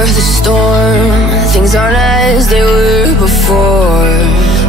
before the storm. Things aren't as they were before.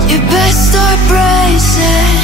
You best start bracing.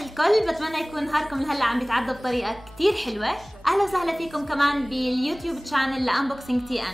الكل بتمنى يكون نهاركم لهلا عم بيتعدى بطريقة كثير حلوة. أهلا وسهلا فيكم كمان باليوتيوب channel ل Unboxing TN.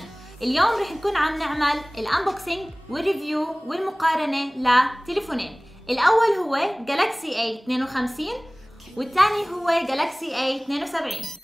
اليوم رح نكون عم نعمل ال unboxing وال review والمقارنة لتليفونين. الأول هو Galaxy A 52 والثاني هو Galaxy A 72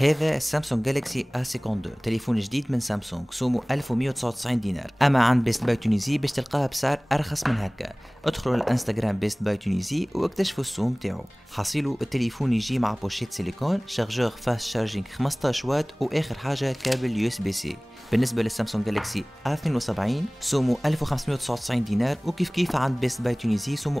هذا السامسونج Galaxy A52 تليفون جديد من سامسونج سومه 1199 دينار. أما عند Best Buy Tunisie باش تلقاها بسعر أرخص من هكا. ادخلوا الانستغرام Best Buy Tunisie واكتشفوا السوم تاعو. حصيلوا التليفون يجي مع pochette silicone chargeur fast charging 15 واط وآخر حاجة câble USB-C بالنسبة للسامسونج Galaxy A72 سومو 1599 دينار وكيف كيف عند Best Buy Tunisie سومو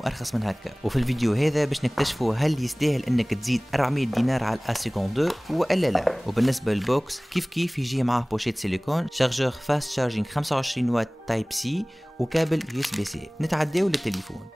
أرخص من هكا. وفي الفيديو هذا باش نكتشفوا هل يستاهل إنك تزيد 400 دينار على A52 ولا لا وبالنسبة لل box كيف كيف يجي معاه pochette silicone chargeur fast charging 25 واط Type C و câble USB-C. نتعداو للتليفون.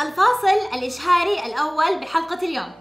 الفاصل الإشهاري الأول بحلقة اليوم.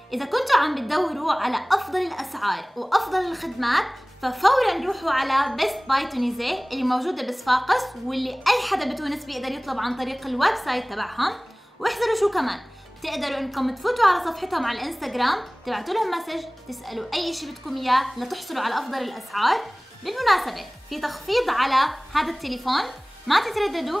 إذا كنتوا عم بتدوروا على أفضل الأسعار وأفضل الخدمات ففورا روحوا على Best Buy Tunisie اللي موجودة بصفاقس واللي أي حدا بتونس بيقدر يطلب عن طريق ال website تبعهم. واحذروا شو كمان. تقدروا إنكم تفوتوا على صفحتهم على الإنستغرام تبعتوا لهم message تسألوا أي شيء بدكم إياه لتحصلوا على أفضل الأسعار. بالمناسبة في تخفيض على هذا التليفون ما تترددوا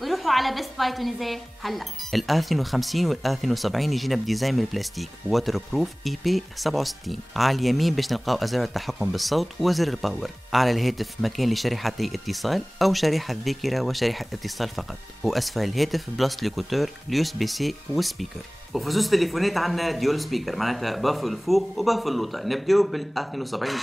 وروحوا على Best Buy Tunisie هلا. ال A52 وال A72 يجينا ب design من البلاستيك waterproof IP67 على اليمين باش نلقاو أزرار التحكم بالصوت وزر ال power على الهاتف مكان لشريحتي اتصال أو شريحة ذاكره وشريحة اتصال فقط. وأسفل الهاتف الكونتور ال USB-C وال speaker وفي التليفونات عندنا dual speaker معناتها baffe الفوق و baffe اللوطة. نبداو بال A72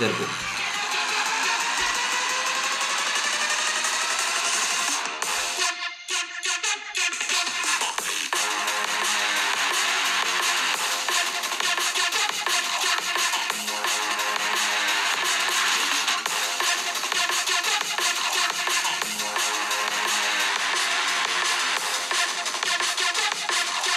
جربوا.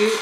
OK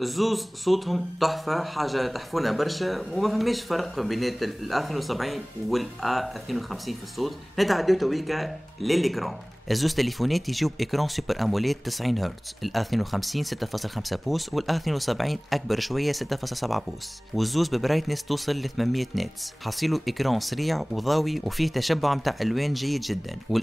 الزوز صوتهم تحفة حاجة تحفونا برشا وما فماش فرق بين ال A72 وال A52 في الصوت. نتعداو تويكا لل écran الزوز تليفونات يجيو ب écran Super AMOLED 90 هرتز ال A52 6.5 pouces وال A72 أكبر شوية 6.7 pouces. والزوز ب brightness توصل ل 800 nits. حصيلو écran سريع وضوي وفيه تشبع متاع ألوان جيد جدا. وال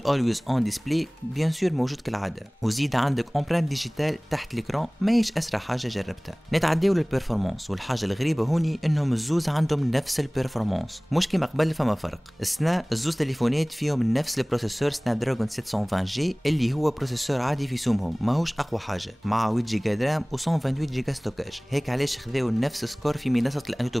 Always On Display bien sûr موجود كالعادة. وزيد عندك empreinte digitale تحت ال écran ما هيش أسرع حاجة جربتها. نتعداو لل performance والحاجة الغريبة هوني إنهم الزوز عندهم نفس ال performance مش كيما قبل فما فرق. السنا الزوز تليفونات فيهم نفس ال processeur Snapdragon 720G اللي هو processeur عادي في سومهم ماهوش أقوى حاجة. مع 8 جيجا RAM و 128 جيجا stockage. هيك علاش خذاو نفس score في منصة ال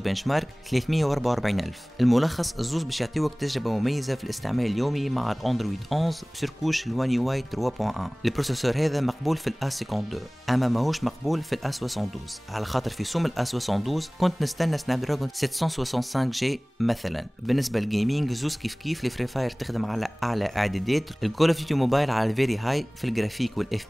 AnTuTu benchmark 344000 الملخص الزوز باش يعطيوك تجربة مميزة في الاستعمال اليومي مع الأندرويد 11 ب surcouche ال One UI 3.1 ال processeur هذا مقبول في ال A52 أما ماهوش مقبول في ال A72 على خاطر في سوم ال A72 كنت نستنى Snapdragon 765G مثلا. بالنسبة لل gaming زوز كيف كيف ال Free Fire تخدم على أعلى إعدادات. ال Call of Duty Mobile على ال very high في ال graphique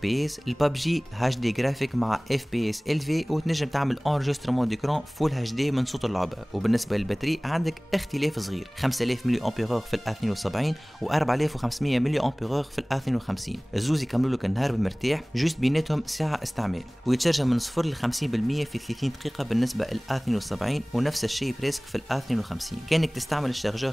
وال FPS ال PUBG HD graphique مع FPS élevé وتنجم تعمل enregistrement d'écran full HD من صوت اللعبة. وبالنسبة لل batterie عندك اختلاف صغير 5000 ملي امبير في ال A72 و 4500 ملي امبير في ال A52 الزوز يكملوا لك النهار بمرتاح juste بيناتهم ساعة استعمال. ويتشارج من 0 ل 50% في 30 دقيقة بالنسبة لل A72 ونفس الشيء presque في ال A52 كأنك تستعمل ال chargeur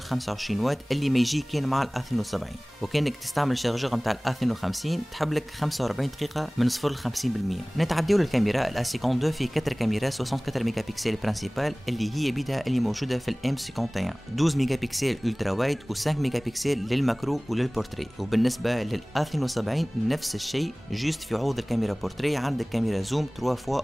25 واط اللي ما يجي كان مع ال A72 وكأنك تستعمل ال chargeur نتاع ال A52 تحب لك 45 دقيقة من 0 ل 50% نتعديو للكاميرا ال A52 في 4 كاميرا 64 ميجا بكسل principale اللي هي بيدها اللي موجودة في ال M51 12 ميجا بكسل ultra wide و5 ميجا بكسل لل macro ولل portrait وبالنسبة لل A72 نفس الشيء juste في عوض الكاميرا بورتري عندك كاميرا zoom 3 fois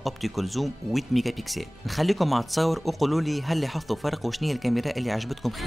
optical zoom 8 ميجا بكسل نخليكم مع التصور وقولوا لي هل لاحظتوا فرق وشنو هي الكاميرا اللي عجبتكم خير.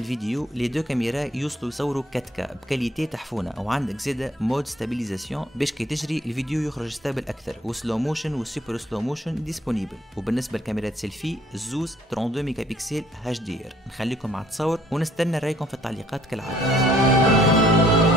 بالنسبة للفيديو les deux caméras يوصلوا يصوروا 4K ب qualité تحفونة. وعندك زاده mode stabilisation باش كي تجري الفيديو يخرج stable أكثر و slow motion وال super slow motion disponible وبالنسبة لكاميرات سيلفي الزوز 32 ميجا بكسل HDR نخليكم مع التصور ونستنى رايكم في التعليقات كالعادة.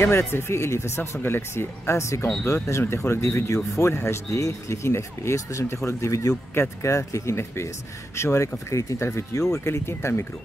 كاميرا سيلفي اللي في ال Samsung Galaxy A52 تنجم تاخذ لك des vidéos full HD 30 FPS تنجم تاخذ لك des vidéos 4K 30 FPS شنو رايكم في ال qualité نتاع الفيديو وال qualité نتاع الميكرو؟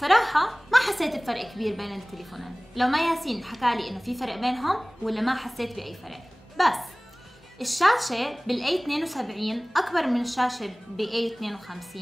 صراحة ما حسيت بفرق كبير بين التليفونين. لو ما ياسين حكالي إنه في فرق بينهم ولا ما حسيت بأي فرق. بس الشاشة بال A72 أكبر من الشاشة ب A52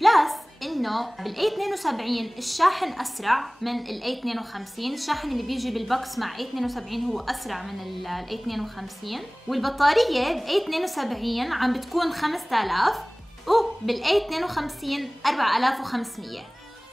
plus إنه بال A72 الشاحن أسرع من ال A52 الشاحن اللي بيجي بال box مع A72 هو أسرع من ال A52 والبطارية ب A72 عم بتكون 5000 وبال A52 4500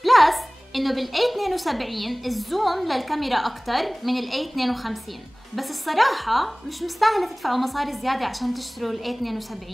plus إنه بال A72 ال zoom للكاميرا أكتر من ال A52 بس الصراحة مش مستاهلة تدفعوا مصاري زيادة عشان تشتروا ال A72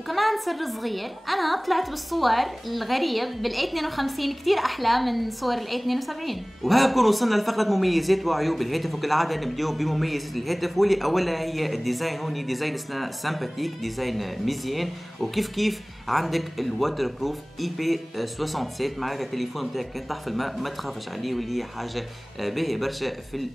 وكمان سر صغير. أنا طلعت بالصور الغريب بال A52 كتير أحلى من صور ال A72 وهكذا نكون وصلنا لفقرة مميزات وعيوب الهاتف وكالعادة نبداو بمميزات الهاتف واللي أولها هي ال design. هوني design sympathique design مزيان. وكيف كيف عندك ال waterproof IP67 معناتها التليفون بتاعك. كان في الماء ما تخافش عليه واللي هي حاجة آه، باهية برشا في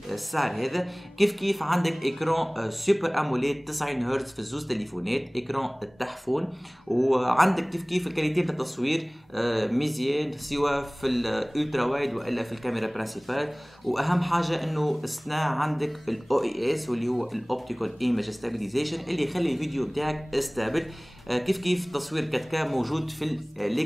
السعر هذا. كيف كيف؟ عندك écran Super AMOLED 90 هرتز في الزوز تليفونات. écran التحفون وعندك كيف كيف ال qualité بتاع التصوير آه، مزيان سواء في ال ultra wide وإلا في الكاميرا principale وأهم حاجة إنه استثناء عندك ال OIS واللي هو ال optical image stabilization اللي يخلي الفيديو بتاعك stable آه، كيف كيف تصوير 4K موجود في آه، les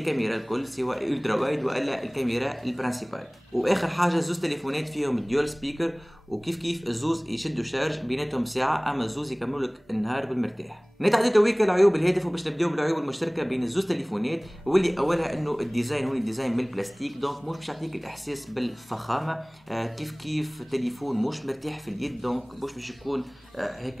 caméras الكل سواء ال ultra wide والا الكاميرا ال principale وآخر حاجة زوز تليفونات فيهم ال dual speaker وكيف كيف الزوز يشدوا charge بيناتهم ساعة أما الزوز يكملوا لك النهار بالمرتاح. نتعدي تويكا العيوب الهاتف وباش نبداو بالعيوب المشتركة بين الزوز تليفونات واللي أولها إنه ال design هو design من البلاستيك donc مش باش يعطيك الإحساس بالفخامة. آه كيف كيف التليفون مش مرتاح في اليد donc مش باش يكون آه هيك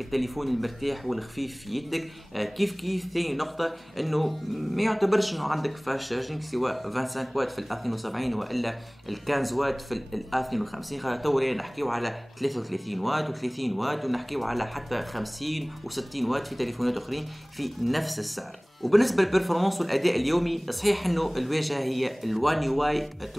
التليفون المرتاح والخفيف في يدك. آه كيف كيف ثاني نقطة إنه ما يعتبرش إنه عندك fast charging سواء 25 وات في ال A72 وإلا ال 15 وات في ال A52 خاطر تو نحكيو على 33 وات و30 وات ونحكيو على حتى 50 و60 وات في تليفونات أخرين في نفس السعر. وبالنسبة لل performance والأداء اليومي صحيح إنه الواجهة هي ال One UI 3.1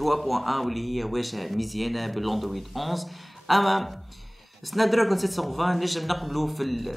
واللي هي واجهة مزيانة بالاندرويد 11 أما Snapdragon 720 نجم نقبله في ال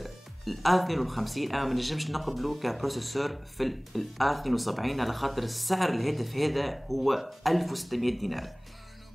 ال A52 أما ما نجمش نقبله ك processeur في ال A72 على خاطر السعر الهاتف هذا هو 1600 دينار.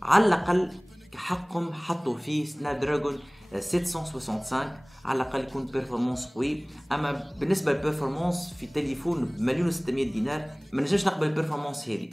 على الأقل حقهم حطوا فيه Snapdragon 765 على الاقل يكون performance قوي اما بالنسبة لل performance في تليفون بمليون و600 دينار. ما نجمش نقبل ال performance هذه.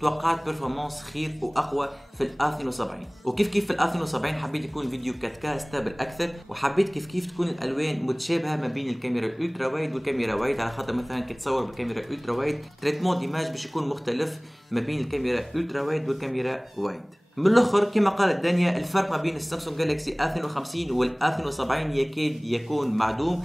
توقعت performance خير وأقوى في ال 72 وكيف كيف في ال 72 حبيت يكون الفيديو 4K stable أكثر وحبيت كيف كيف تكون الألوان متشابهة ما بين الكاميرا ال ultra wide والكاميرا wide. على خاطر مثلا كي تصور بالكاميرا ال ultra wide traitement d'image باش يكون مختلف ما بين الكاميرا ال ultra wide والكاميرا wide. من الأخر كما قالت دانيا الفرق ما بين ال Samsung Galaxy A52 وال A72 يكاد يكون معدوم.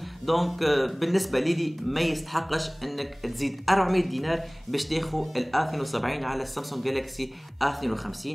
donc آه، بالنسبة لي ما يستحقش إنك تزيد 400 دينار باش تاخذ ال A72 على ال Samsung Galaxy A52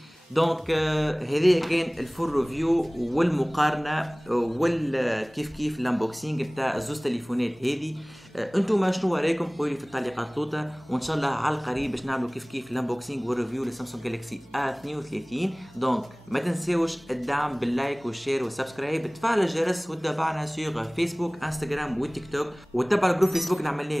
donc آه، هذا كان ال full review والمقارنة آه، والكيف كيف ال unboxing بتاع زوز تليفونات هذه. أنتم شنو رايكم قولوا في التعليقات لوطا وإن شاء الله على القريب باش نعملوا كيف كيف ال unboxing وال review ل Samsung Galaxy A32. donc ما تنساوش الدعم بال like وال share وال subscribe تفعل الجرس وتابعنا sur Facebook Instagram و TikTok وتابع ال groupe Facebook اللي عملناه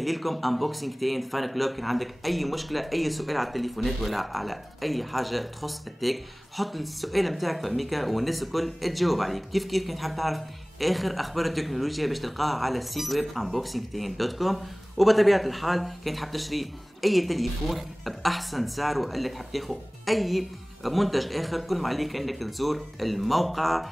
لكم Unboxing TN fan club كان عندك أي مشكلة أي سؤال على التليفونات ولا على أي حاجة تخص ال tech حط السؤال نتاعك في ميكا والناس الكل تجاوب عليك كيف كيف كنت حاب تعرف آخر أخبار التكنولوجيا باش تلقاها على ال site web unboxing dot com وبطبيعة الحال كنت حاب تشتري أي تليفون بأحسن سعر وألا تحب تاخذ أي منتج آخر. كل ما عليك أنك تزور الموقع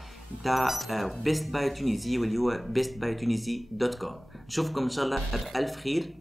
نتاع Best Buy Tunisie واللي هو bestbytunisia.com نشوفكم إن شاء الله بألف خير.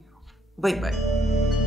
bye bye